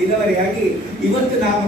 ದಿನವರಿಯಾಗಿ ಇವತ್ತು ನಾವು